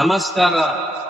ನಮಸ್ಕಾರ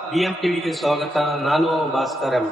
ಬಿಎಂ ಟಿವಿಗೆ ಸ್ವಾಗತ ನಾನು ಭಾಸ್ಕರ್ ಎಂ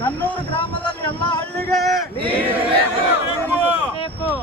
ಕನ್ನೂರು ಗ್ರಾಮದಲ್ಲಿ ಎಲ್ಲ ಹಳ್ಳಿಗೆ ಬೇಕು ಕನ್ನೂರು ಗ್ರಾಮದಲ್ಲಿ ಬೇಕು ಬೇಕು ಚಂಬರ್ಗಳು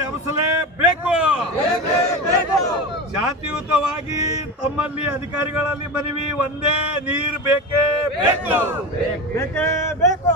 ಎಬಸಲೇಬೇಕು ಶಾಂತಿಯುತವಾಗಿ ತಮ್ಮಲ್ಲಿ ಅಧಿಕಾರಿಗಳಲ್ಲಿ ಮನವಿ ಒಂದೇ ನೀರು ಬೇಕೇ ಬೇಕು ಬೇಕೇ ಬೇಕು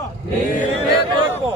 ಬೇಕು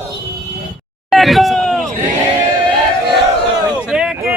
ಬೇಕೇ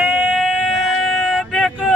ಬೇಕು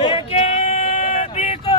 ಬೇಕೇ ಬೇಕು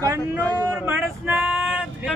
ಕಣ್ಣೂರ್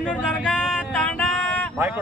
ಕಣ್ಣೂರ್ ದರ್ಗಾ ತಾಂಡ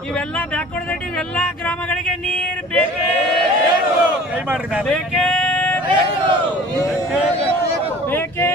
ಇವೆಲ್ಲ ಬ್ಯಾಕ್ವರ್ಡ್ ಇವೆಲ್ಲ ಗ್ರಾಮಗಳಿಗೆ ನೀರು ಬೇಕು ಬೇಕೇ. ಬೇಕು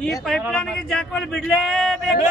ಈ ಪೈಪ್ಲೈನ್ಗೆ ಜಾಕವಲ್ ಬಿಡ್ಲೇಬೇಕು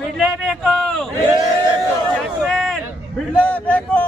ಬಿಡ್ಲೇಬೇಕು ಜಾಕವೇಲ್ ಬಿಡ್ಲೇಬೇಕು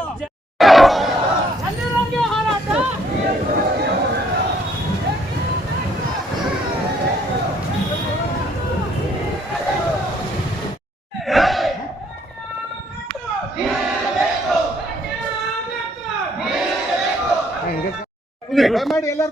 ಅಲ್ಲಿವರೆಗೆ ಹೋರಾಟ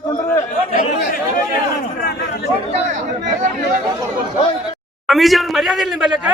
ಸ್ವಾಮೀಜಿ ಅವ್ರ ಮರ್ಯಾದೆ ಇಲ್ಲ ನಿಮ್ಮಲ್ಲಕ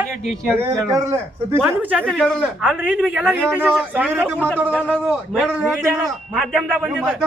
ಒಂದು ನಿಮಗೆ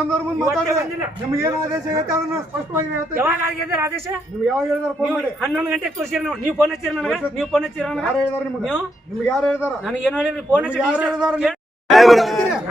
ಅಲ್ರಿ ಮಾಧ್ಯಮದಾಗ. ನಿಮ್ಗೆ ಏನು ಆದೇಶ ಐತೆ ಅದನ್ನ ಸ್ಪಷ್ಟವಾಗಿ ಹೇಳ್ತೇವೆ ಯಾವಾಗ ಆಗಿದ್ದಾರೆ ಆದೇಶ? ನಿಮ್ಗೆ ಯಾವ ಹೇಳಿದಾರ ಫೋನ್ ಮಾಡಿ. ಹನ್ನೊಂದು ಗಂಟೆಗೆ ತೋರಿಸಿರಿ ನಾವು ನೀವು ಫೋನ್ ಹಚ್ಚಿರ ನನಗೆ. ನೀವು ಫೋನ್ ಹಚ್ಚಿರ ಯಾರು ನನಗೆ ಹೇಳಿದಾರ ನಿಮ್ಗೆ? ನೀವು? ನಿಮ್ಗೆ ಯಾರು ಹೇಳಿದಾರ? ನನಗೆ ಏನು ಹೇಳಿರಿ ಫೋನ್ ಹಚ್ಚಿ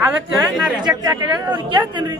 ಅದಕ್ಕೆ ನಾ ರಿಜೆಕ್ಟ್ ಯಾಕೆ? ಅವ್ರಿಗೆ ಕೇಳ್ತೀನಿ.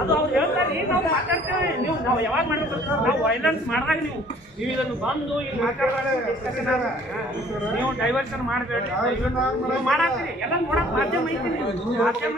ಅದು ಅವ್ರು ಹೇಳ್ತಾರೆ ನಾವು ಮಾತಾಡ್ತೇವೆ, ನೀವು, ನಾವು ಯಾವಾಗ ಮಾಡ್ಬೇಕು? ನಾವು ವೈಲೆನ್ಸ್ ಮಾಡಿದಾಗ ನೀವು ನೀವು ಇದನ್ನು ಬಂದು ಇಲ್ಲಿ ಮಾತಾಡ್ದಾಗ ನೀವು ಡೈವರ್ಷನ್ ಮಾಡಬೇಡಿ ಮಾಡಾಕ್ತೀರಿ. ಎಲ್ಲ ನೋಡಕ್ ಮಾಧ್ಯಮ ಐತಿ. ಮಾಧ್ಯಮ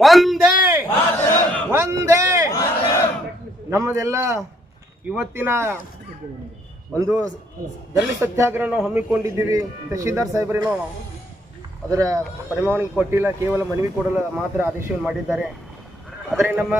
ಒಂದೇ ಒಂದೇ ನಮ್ಮದೆಲ್ಲ ಇವತ್ತಿನ ಒಂದು ಧರಣಿ ಸತ್ಯಾಗ್ರಹ ನಾವು ಹಮ್ಮಿಕೊಂಡಿದ್ದೀವಿ ತಹಶೀಲ್ದಾರ್ ಸಾಹೇಬರೇನೋ ಅದರ ಪರಿಮಾಣಿಗೆ ಕೊಟ್ಟಿಲ್ಲ, ಕೇವಲ ಮನವಿ ಕೊಡಲು ಮಾತ್ರ ಆದೇಶವನ್ನು ಮಾಡಿದ್ದಾರೆ. ಆದರೆ ನಮ್ಮ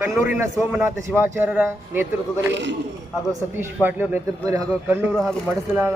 ಕಣ್ಣೂರಿನ ಸೋಮನಾಥ ಶಿವಾಚಾರ್ಯರ ನೇತೃತ್ವದಲ್ಲಿ ಹಾಗೂ ಸತೀಶ್ ಪಾಟೀಲ್ ನೇತೃತ್ವದಲ್ಲಿ ಹಾಗೂ ಕಣ್ಣೂರು ಹಾಗೂ ಮಡಸನಾಳ,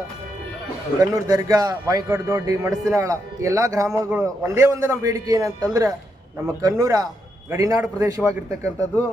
ಕಣ್ಣೂರು ದರ್ಗಾ, ವಾಯಿಕಡ್ದೊಡ್ಡಿ, ಮಡಸಿನಾಳ ಎಲ್ಲ ಗ್ರಾಮಗಳು ಒಂದೇ ಒಂದು ನಮ್ಮ ಬೇಡಿಕೆ ಏನಂತಂದ್ರೆ ನಮ್ಮ ಕಣ್ಣೂರ ಗಡಿನಾಡು ಪ್ರದೇಶವಾಗಿರ್ತಕ್ಕಂಥದ್ದು.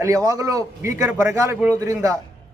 ಅಲ್ಲಿ ಯಾವಾಗಲೂ ಭೀಕರ ಬರಗಾಲ ಬೀಳೋದ್ರಿಂದ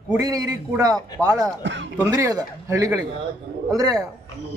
ಕುಡಿ ನೀರಿಗೆ ಕೂಡ ಭಾಳ ತೊಂದರೆ ಅದ ಹಳ್ಳಿಗಳಿಗೆ. ಅಂದರೆ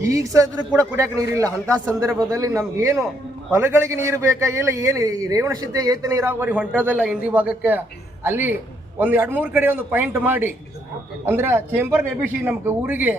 ಈಗ ಸದ್ರೂ ಕೂಡ ಕುಡಿಯೋಕೆ ನೀರಿಲ್ಲ ಅಂಥ ಸಂದರ್ಭದಲ್ಲಿ ನಮಗೇನು ಹೊಲಗಳಿಗೆ ನೀರು ಬೇಕಾಗಿಲ್ಲ ಏನು ರೇವಣ ಸಿದ್ಧ ಏತ ನೀರಾವರಿ ಹೊಂಟದಲ್ಲ ಹಿಂದಿ ಭಾಗಕ್ಕೆ, ಅಲ್ಲಿ ಒಂದು ಎರಡು ಮೂರು ಕಡೆ ಒಂದು ಪಾಯಿಂಟ್ ಮಾಡಿ, ಅಂದ್ರೆ ಚೇಂಬರ್ ನೆಬಿಸಿ ನಮ್ಗೆ ಊರಿಗೆ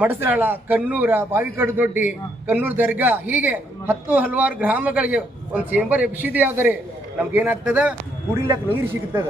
ಮಡಸರಾಳ, ಕಣ್ಣೂರ, ಬಾವಿಕಡು ದೊಡ್ಡಿ, ಕಣ್ಣೂರು ದರ್ಗಾ, ಹೀಗೆ ಹತ್ತು ಹಲವಾರು ಗ್ರಾಮಗಳಿಗೆ ಒಂದು ಚೇಂಬರ್ ಎಬ್ಸಿದೆ ಆದರೆ ನಮ್ಗೇನಾಗ್ತದ? ಕುಡಿಲಕ್ಕೆ ನೀರು ಸಿಗ್ತದ.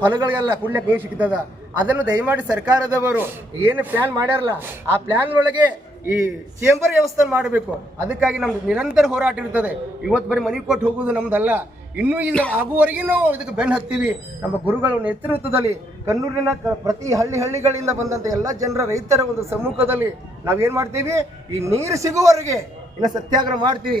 ಹೊಲಗಳಿಗೆಲ್ಲ ಕುಡಿಲಕ್ ನೀರು ಸಿಗ್ತದ. ಅದನ್ನು ದಯಮಾಡಿ ಸರ್ಕಾರದವರು ಏನು ಪ್ಲ್ಯಾನ್ ಮಾಡ್ಯಾರಲ್ಲ, ಆ ಪ್ಲ್ಯಾನ್ ಒಳಗೆ ಈ ಚೇಂಬರ್ ವ್ಯವಸ್ಥೆ ಮಾಡಬೇಕು. ಅದಕ್ಕಾಗಿ ನಮ್ದು ನಿರಂತರ ಹೋರಾಟ ಇರ್ತದೆ. ಇವತ್ತು ಬರೀ ಮನೆ ಕೊಟ್ಟು ಹೋಗೋದು ನಮ್ದಲ್ಲ. ಇನ್ನೂ ಇದು ಆಗುವವರೆಗೂ ನಾವು ಇದಕ್ಕೆ ಬೆನ್ನು ಹತ್ತೀವಿ. ನಮ್ಮ ಗುರುಗಳ ನೇತೃತ್ವದಲ್ಲಿ ಕನ್ನೂರಿನ ಪ್ರತಿ ಹಳ್ಳಿ ಹಳ್ಳಿಗಳಿಂದ ಬಂದಂಥ ಎಲ್ಲ ಜನರ ರೈತರ ಒಂದು ಸಮ್ಮುಖದಲ್ಲಿ ನಾವೇನು ಮಾಡ್ತೀವಿ? ಈ ನೀರು ಸಿಗುವವರೆಗೆ ಇನ್ನು ಸತ್ಯಾಗ್ರಹ ಮಾಡ್ತೀವಿ.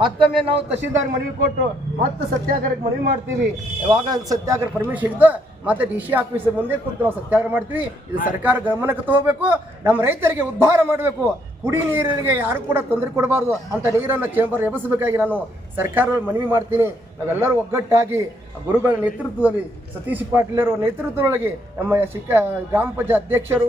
ಮತ್ತೊಮ್ಮೆ ನಾವು ತಹಶೀಲ್ದಾರ್ ಮನವಿ ಕೊಟ್ಟು ಮತ್ತೆ ಸತ್ಯಾಗ್ರಹಕ್ಕೆ ಮನವಿ ಮಾಡ್ತೀವಿ. ಯಾವಾಗ ಸತ್ಯಾಗ್ರಹ ಪರ್ಮಿಷನ್ ಇದ್ದು ಮತ್ತೆ ಡಿ ಸಿ ಆಫೀಸ್ ಮುಂದೆ ಕೂತು ನಾವು ಸತ್ಯಾಗ್ರಹ ಮಾಡ್ತೀವಿ. ಇದು ಸರ್ಕಾರ ಗಮನಕ್ಕೆ ತಗೋಬೇಕು. ನಮ್ಮ ರೈತರಿಗೆ ಉದ್ಧಾರ ಮಾಡಬೇಕು. ಕುಡಿ ನೀರಿಗೆ ಯಾರು ಕೂಡ ತೊಂದರೆ ಕೊಡಬಾರ್ದು ಅಂತ ನೀರನ್ನು ಚೇಂಬರ್ ಎಬ್ಬಿಸಬೇಕಾಗಿ ನಾನು ಸರ್ಕಾರದಲ್ಲಿ ಮನವಿ ಮಾಡ್ತೀನಿ. ನಾವೆಲ್ಲರೂ ಒಗ್ಗಟ್ಟಾಗಿ ಗುರುಗಳ ನೇತೃತ್ವದಲ್ಲಿ ಸತೀಶ್ ಪಾಟೀಲ್ ಅವರ ನೇತೃತ್ವದೊಳಗೆ ನಮ್ಮ ಶಿಕ್ಕ ಗ್ರಾಮ ಪಂಚಾಯತ್ ಅಧ್ಯಕ್ಷರು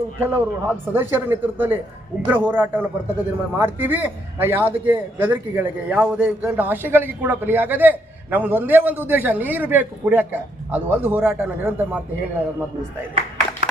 ವಿಠಲ್ ಅವರು ಹಾಗೂ ಸದಸ್ಯರ ನೇತೃತ್ವದಲ್ಲಿ ಉಗ್ರ ಹೋರಾಟವನ್ನು ಬರ್ತಕ್ಕಂಥ ಮಾಡ್ತೀವಿ. ನಾವು ಯಾವುದಕ್ಕೆ ಬೆದರಿಕೆಗಳಿಗೆ, ಯಾವುದೇ ಆಶೆಗಳಿಗೆ ಕೂಡ ಬಲಿಯಾಗದೆ ನಮ್ದು ಒಂದೇ ಒಂದು ಉದ್ದೇಶ, ನೀರು ಬೇಕು ಕುಡಿಯಕ್ಕೆ. ಅದು ಒಂದು ಹೋರಾಟನ ನಿರಂತರ ಮಾಡ್ತೀನಿ ಹೇಳಿ ನಾನು ಮಾತು ಮುಗಿಸ್ತಾ ಇದ್ದೀನಿ.